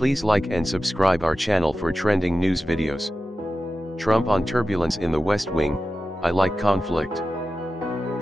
Please like and subscribe our channel for trending news videos. Trump on turbulence in the West Wing, I like conflict.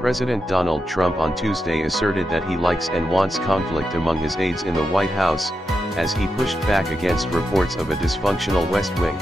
President Donald Trump on Tuesday asserted that he likes and wants conflict among his aides in the White House, as he pushed back against reports of a dysfunctional West Wing.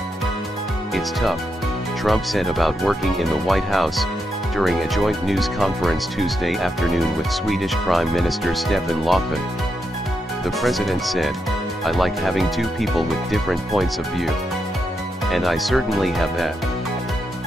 It's tough, Trump said about working in the White House, during a joint news conference Tuesday afternoon with Swedish Prime Minister Stefan Löfven. The president said, I like having two people with different points of view. And I certainly have that.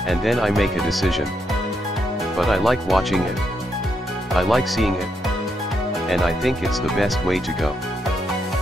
And then I make a decision. But I like watching it. I like seeing it. And I think it's the best way to go.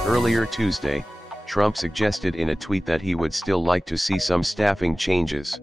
Earlier Tuesday, Trump suggested in a tweet that he would still like to see some staffing changes.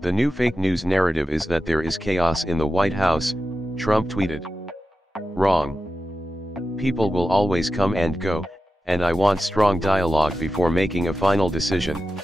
The new fake news narrative is that there is chaos in the White House, Trump tweeted. Wrong. People will always come and go, and I want strong dialogue before making a final decision.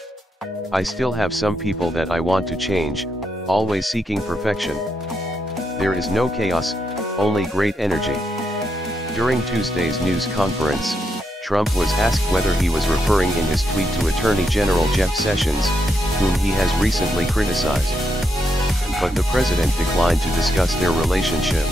I still have some people that I want to change, always seeking perfection. There is no chaos, only great energy. During Tuesday's news conference, Trump was asked whether he was referring in his tweet to Attorney General Jeff Sessions, whom he has recently criticized. But the president declined to discuss their relationship.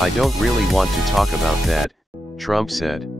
I don't really want to talk about that, Trump said.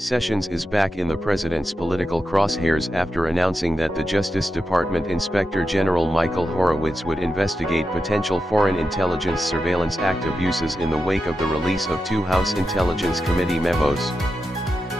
Sessions is back in the president's political crosshairs after announcing that the Justice Department Inspector General Michael Horowitz would investigate potential Foreign Intelligence Surveillance Act abuses in the wake of the release of two House Intelligence Committee memos.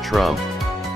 Trump,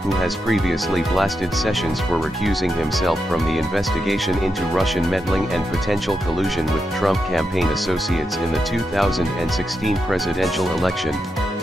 who has previously blasted Sessions for recusing himself from the investigation into Russian meddling and potential collusion with Trump campaign associates in the 2016 presidential election,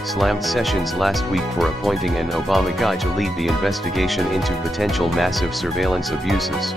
slammed Sessions last week for appointing an Obama guy to lead the investigation into potential massive surveillance abuses.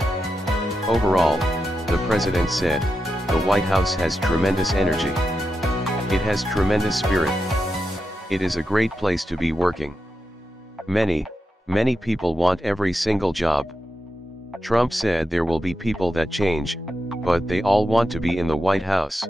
Overall, the president said, the White House has tremendous energy. It has tremendous spirit. It is a great place to be working. Many, many people want every single job. Trump said there will be people that change, but they all want to be in the White House.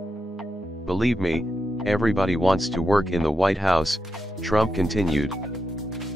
Believe me, Everybody wants to work in the White House, Trump continued.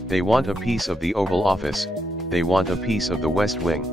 They want a piece of the Oval Office, they want a piece of the West Wing.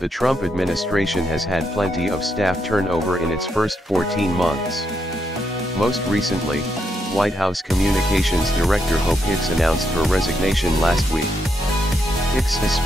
The Trump administration has had plenty of staff turnover in its first 14 months. Most recently, White House Communications Director Hope Hicks announced her resignation last week. Hicks has